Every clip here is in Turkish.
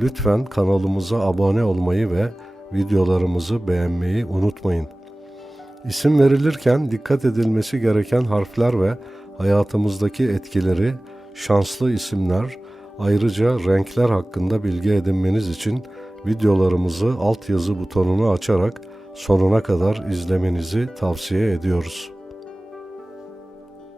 lütfen kanalımıza abone olmayı ve videolarımızı beğenmeyi unutmayın. İsim verilirken dikkat edilmesi gereken harfler ve hayatımızdaki etkileri, şanslı isimler, ayrıca renkler hakkında bilgi edinmeniz için videolarımızı altyazı butonunu açarak sonuna kadar izlemenizi tavsiye ediyoruz.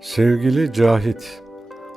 Sevgili Cahit,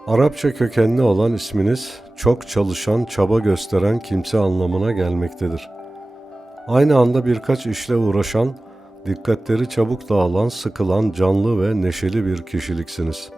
Arapça kökenli olan isminiz çok çalışan, çaba gösteren kimse anlamına gelmektedir. Aynı anda birkaç işle uğraşan, dikkatleri çabuk dağılan, sıkılan, canlı ve neşeli bir kişiliksiniz.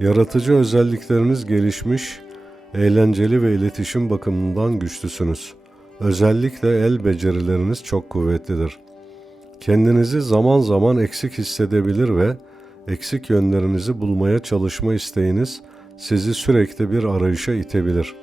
Yaratıcı özellikleriniz gelişmiş, eğlenceli ve iletişim bakımından güçlüsünüz. Özellikle el becerileriniz çok kuvvetlidir. Kendinizi zaman zaman eksik hissedebilir ve eksik yönlerinizi bulmaya çalışma isteğiniz sizi sürekli bir arayışa itebilir.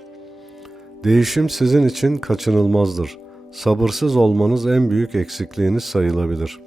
Değişim sizin için kaçınılmazdır. Sabırsız olmanız en büyük eksikliğiniz sayılabilir.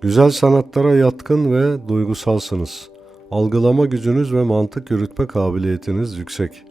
Güzel sanatlara yatkın ve duygusalsınız. Algılama gücünüz ve mantık yürütme kabiliyetiniz yüksek.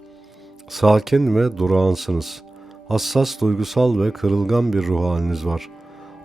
Sakin ve durağansınız. Hassas, duygusal ve kırılgan bir ruh haliniz var.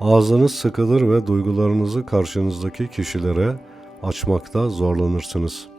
Ağzınız sıkılır ve duygularınızı karşınızdaki kişilere açmakta zorlanırsınız.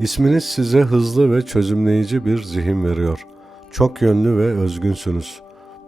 İsminiz size hızlı ve çözümleyici bir zihin veriyor. Çok yönlü ve özgünsünüz.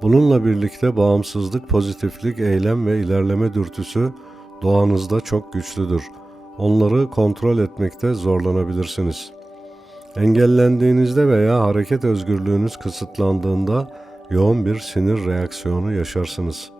Bununla birlikte bağımsızlık, pozitiflik, eylem ve ilerleme dürtüsü doğanızda çok güçlüdür. Onları kontrol etmekte zorlanabilirsiniz. Engellendiğinizde veya hareket özgürlüğünüz kısıtlandığında yoğun bir sinir reaksiyonu yaşarsınız.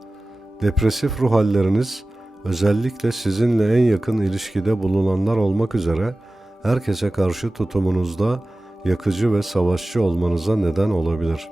Depresif ruh halleriniz özellikle sizinle en yakın ilişkide bulunanlar olmak üzere herkese karşı tutumunuzda yakıcı ve savaşçı olmanıza neden olabilir.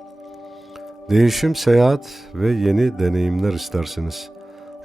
Değişim, seyahat ve yeni deneyimler istersiniz.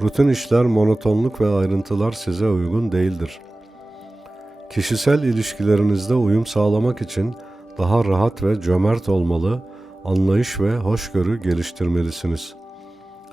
Rutin işler, monotonluk ve ayrıntılar size uygun değildir. Kişisel ilişkilerinizde uyum sağlamak için daha rahat ve cömert olmalı, anlayış ve hoşgörü geliştirmelisiniz.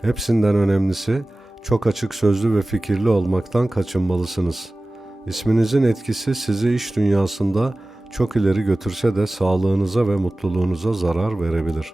Hepsinden önemlisi çok açık sözlü ve fikirli olmaktan kaçınmalısınız. İsminizin etkisi sizi iş dünyasında çok ileri götürse de sağlığınıza ve mutluluğunuza zarar verebilir.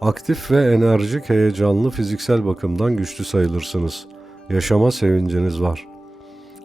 Aktif ve enerjik, heyecanlı, fiziksel bakımdan güçlü sayılırsınız. Yaşama sevinciniz var.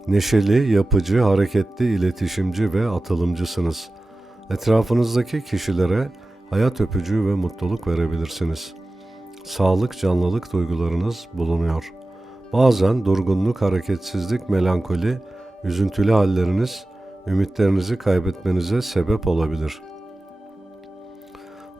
Neşeli, yapıcı, hareketli, iletişimci ve atılımcısınız. Etrafınızdaki kişilere hayat öpücüğü ve mutluluk verebilirsiniz. Sağlık, canlılık duygularınız bulunuyor. Bazen durgunluk, hareketsizlik, melankoli, üzüntülü halleriniz ümitlerinizi kaybetmenize sebep olabilir.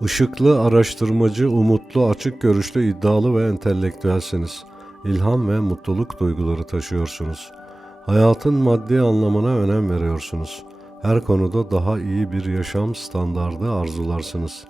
Işıklı, araştırmacı, umutlu, açık görüşlü, iddialı ve entelektüelsiniz. İlham ve mutluluk duyguları taşıyorsunuz. Hayatın maddi anlamına önem veriyorsunuz. Her konuda daha iyi bir yaşam standardı arzularsınız.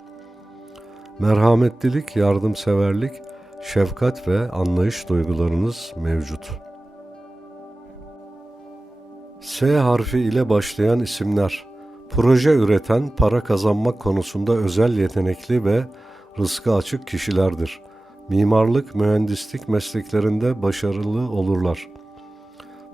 Merhametlilik, yardımseverlik, şefkat ve anlayış duygularınız mevcut. S harfi ile başlayan isimler. Proje üreten, para kazanmak konusunda özel yetenekli ve rızkı açık kişilerdir. Mimarlık, mühendislik mesleklerinde başarılı olurlar.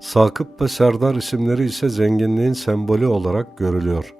Sakıp ve Serdar isimleri ise zenginliğin sembolü olarak görülüyor.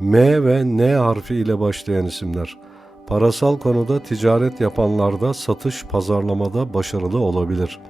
M ve N harfi ile başlayan isimler. Parasal konuda ticaret yapanlarda satış pazarlamada başarılı olabilir.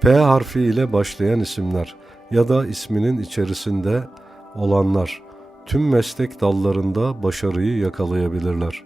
P harfi ile başlayan isimler ya da isminin içerisinde olanlar tüm meslek dallarında başarıyı yakalayabilirler.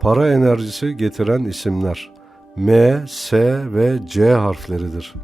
Para enerjisi getiren isimler M, S ve C harfleridir.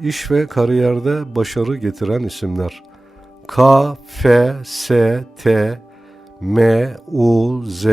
İş ve kariyerde başarı getiren isimler K, F, S, T, M, U, Z,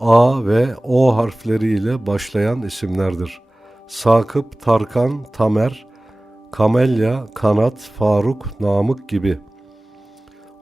A ve O harfleriyle başlayan isimlerdir. Sakıp, Tarkan, Tamer, Kamelya, Kanat, Faruk, Namık gibi.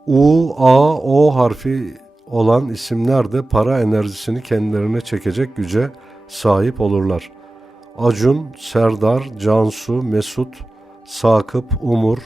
U, A, O harfi olan isimler de para enerjisini kendilerine çekecek güce sahip olurlar. Acun, Serdar, Cansu, Mesut, Sakıp, Umur,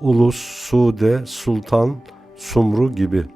Ulus, Sude, Sultan, Sumru gibi.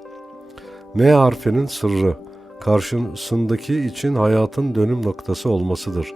M harfinin sırrı karşısındaki için hayatın dönüm noktası olmasıdır.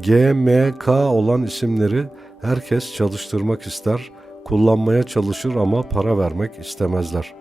G, M, K olan isimleri herkes çalıştırmak ister, kullanmaya çalışır ama para vermek istemezler.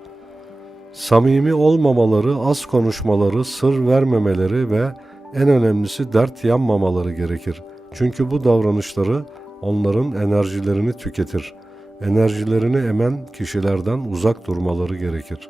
Samimi olmamaları, az konuşmaları, sır vermemeleri ve en önemlisi dert yanmamaları gerekir. Çünkü bu davranışları onların enerjilerini tüketir. Enerjilerini emen kişilerden uzak durmaları gerekir.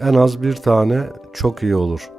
en az bir tane çok iyi olur.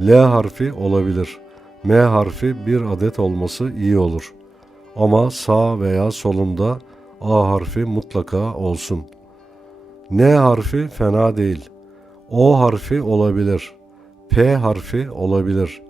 L harfi olabilir. M harfi bir adet olması iyi olur. Ama sağ veya solunda A harfi mutlaka olsun. N harfi fena değil. O harfi olabilir. P harfi olabilir.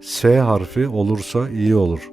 S harfi olursa iyi olur.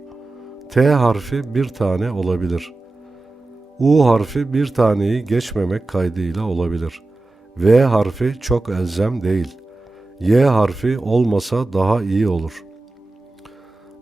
T harfi bir tane olabilir. U harfi bir taneyi geçmemek kaydıyla olabilir. V harfi çok elzem değil. Y harfi olmasa daha iyi olur.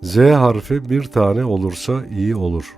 Z harfi bir tane olursa iyi olur.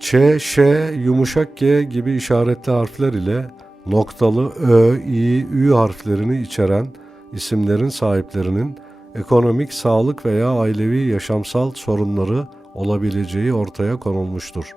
Ç, Ş, yumuşak G gibi işaretli harfler ile noktalı Ö, İ, Ü harflerini içeren isimlerin sahiplerinin ekonomik, sağlık veya ailevi yaşamsal sorunları olabileceği ortaya konulmuştur.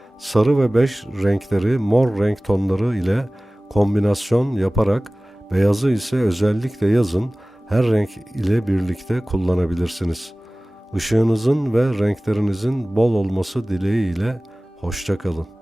sarı ve beş renkleri mor renk tonları ile kombinasyon yaparak beyazı ise özellikle yazın her renk ile birlikte kullanabilirsiniz. Işığınızın ve renklerinizin bol olması dileğiyle hoşçakalın.